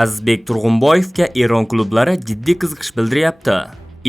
Azizbek Turg'unboyevga Eron klublari jiddiy qiziqish bildiryapti.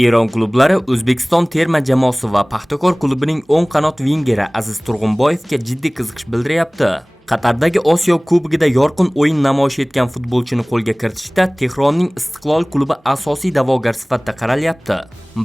Eron klublari O'zbekiston terma jamoasi va Paxtakor klubining o'ng qanot vingeri Aziz Turg'unboyevga jiddiy qiziqish bildiryapti. Qatardagi Osiyo Kubogida yorqin o'yin namoyish etgan futbolchini qo'lga kiritishda Tehronning Istiqlol klubi asosiy da'vogar sifatida qaralyapti.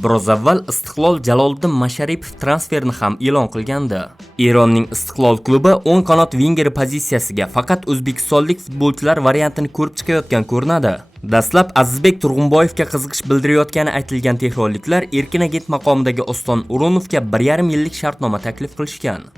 Biroz avval Istiqlol Jaloliddin Masharipov transferni ham e'lon qilgandi. Eronning Istiqlol klubi o'ng qanot vingeri pozitsiyasiga faqat o'zbekistonlik futbolchilar variantini ko'rib chiqayotgan ko'rinadi. Dastlab Azizbek Turg'unboyevga qiziqish bildirayotgani aytilgan tehronliklar erkin agent maqomidagi Oston O'runovga 1,5 yillik shartnoma taklif qilishgan.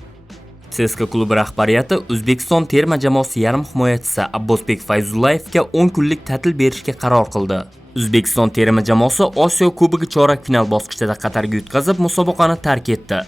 CSKA klubi rahbariyati O'zbekiston terma jamoasi yarim himoyachisi Abbosbek Fayzullayevga 10 kunlik ta'til berishga qaror qildi. O'zbekiston terma jamoasi Osiyo Kubogi chorak final bosqichida Qatarga yutqazib musobaqani tark etdi.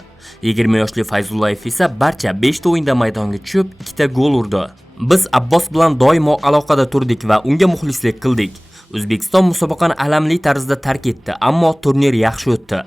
20 yoshli Fayzullayev esa barcha 5 ta o'yinda maydonga tushib, 2 ta gol urdi. Biz Abbos bilan doimo aloqada turdik va unga muxlislik qildik. O'zbekiston musobaqani alamli tarzda tark etdi, ammo turnir yaxshi o'tdi.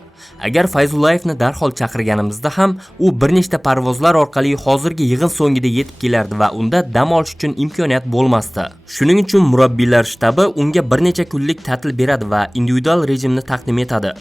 Agar Fayzullayevni darhol chaqirganimizda ham u bir nechta parvozlar orqali hozirgi yig'in so'ngida yetib kelardi va unda dam olish uchun imkoniyat bo'lmasdi. Shuning uchun murabbiylar shtabi unga bir necha kunlik ta'til beradi va individual rejimni taqdim etadi.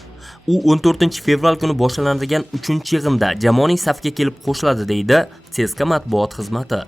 U 14 fevral kuni boshlanadigan 3-yig'inda jamoaning safiga kelib qo'shiladi deydi CSKA matbuot xizmati.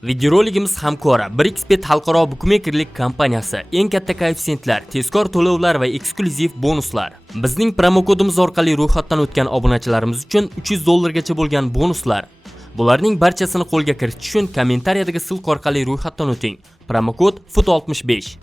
Videoroligimiz hamkori Brixbet xalqaro bukmekerlik kompaniyasi. Eng katta koeffitsiyentlar, tezkor to'lovlar va eksklyuziv bonuslar. Bizning promokodimiz orqali ro'yxatdan o'tgan obunachilarimiz uchun 300 dollargacha bo'lgan bonuslar. Bularning barchasini qo'lga kiritish uchun kommentariyadagi ссылка orqali ro'yxatdan o'ting. Promokod FUT65